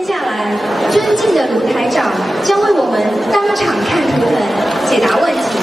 接下来，尊敬的卢台长将为我们当场看图本解答问题。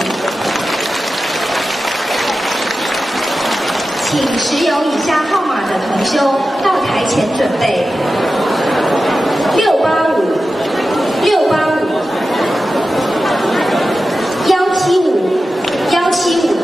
请持有以下号码的同修到台前准备：六八五、六八五、幺七五、幺七五、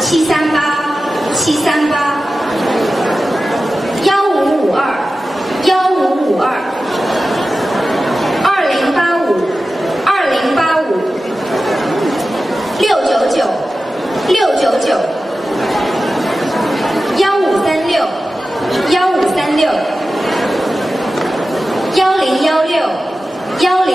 七三八、七三八。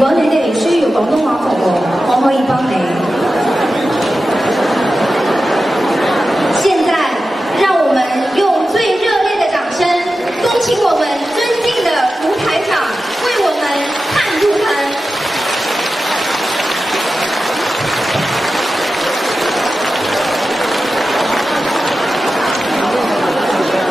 如果你哋需要广东话服务，我可以帮你。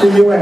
第一位，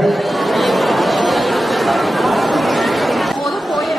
我的佛爷。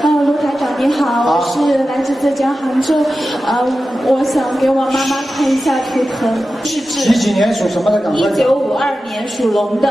啊，卢台长你好，我是来自浙江杭州。啊，我想给我妈妈看一下图腾。是几几年属什么的？赶快。一九五二年属龙的。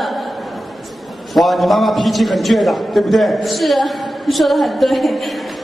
哇，你妈妈脾气很倔的，对不对？是，你说的很对，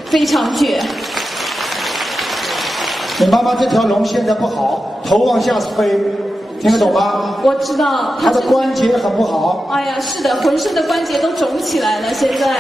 非常倔。你妈妈这条龙现在不好，头往下飞。听得懂吗？我知道他的关节很不好。哎呀，是的，浑身的关节都肿起来了，现在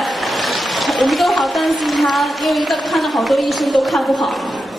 我们都好担心他，因为到看了好多医生都看不好。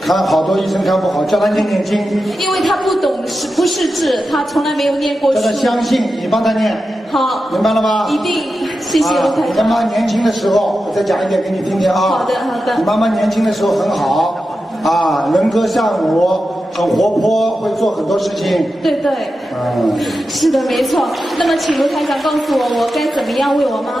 看好多医生看不好，叫他念念经。因为他不懂是不是字，他从来没有念过书。叫他相信你，帮他念。好，明白了吗？一定，谢谢。好，你妈妈年轻的时候，我再讲一点给你听听啊。好的，好的。你妈妈年轻的时候很好，啊，能歌善舞。很活泼，会做很多事情。对对，嗯，是的，没错。那么，请卢台长告诉我，我该怎么样为我妈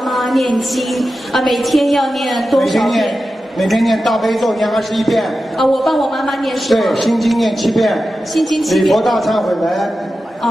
妈念经？啊，每天要念多少遍？每天念，每天念大悲咒念二十一遍。啊，我帮我妈妈念。对，心经念七遍。心经七遍。礼佛大忏悔文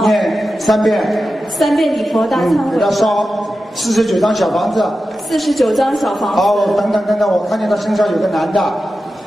念三遍。三遍礼佛大忏悔文。给他烧四十九张小房子。四十九张小房子。好，等等等等，我看见他身上有个男的，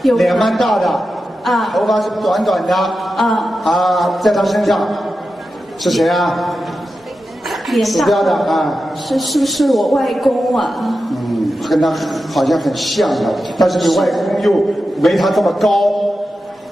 脸蛮大的。啊，头发是短短的啊啊，在他身上，是谁啊？鼠标的啊，是是不是我外公啊？嗯，跟他好像很像的，但是你外公又没他这么高，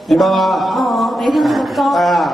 明白吗？哦，没他那么高。哎，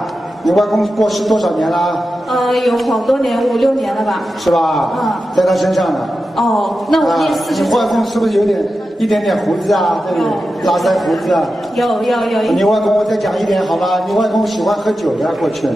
你外公过世多少年了？呃，有好多年，五六年了吧？是吧？嗯，在他身上呢。哦，那我变四十。你外公是不是有点？一点点胡子啊，这里拉腮胡子啊。有有有。你外公，我再讲一点好吗？你外公喜欢喝酒的，过去。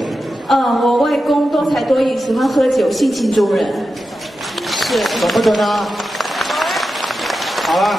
嗯，我外公多才多艺，喜欢喝酒，性情中人。是。准不准呢？好了。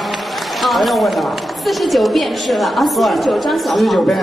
还要问呢？四十九遍是了啊，四十九张小。四十九遍。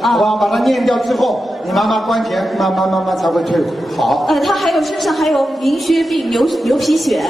啊，把它念掉之后，你妈妈关节慢慢慢慢才会退好。呃，他还有身上还有银屑病，牛牛皮癣。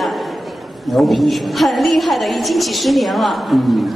牛皮癣很厉害的，已经几十年了。嗯，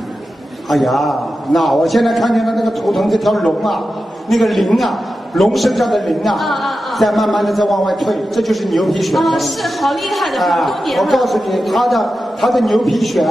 哎呀，那我现在看见的那个图腾，这条龙啊，那个鳞啊，龙身上的鳞啊，啊啊啊，在慢慢的在往外退，这就是牛皮癣。啊，是好厉害的，很多年我告诉你，他的他的牛皮癣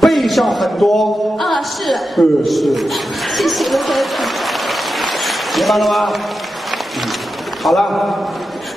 背上很多。啊，是。嗯，是。谢谢卢总。明白了吗？好了。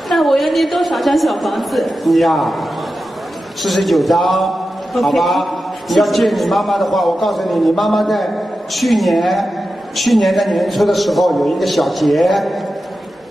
那我要捏多少张小房子？你呀。四十九章，好吧？你要见你妈妈的话，我告诉你，你妈妈在去年，去年的年初的时候有一个小节。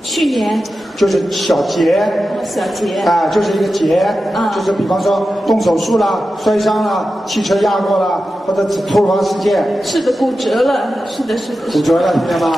去年。就是小节。小节。啊，就是一个节。啊。就是比方说动手术了、摔伤了、汽车压过了，或者突发事件。是的，骨折了，是的，是的。骨折了，听见吗？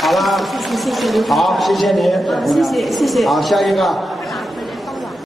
好啦，谢谢，谢谢您。好，谢谢您。谢谢，谢谢。好，下一个。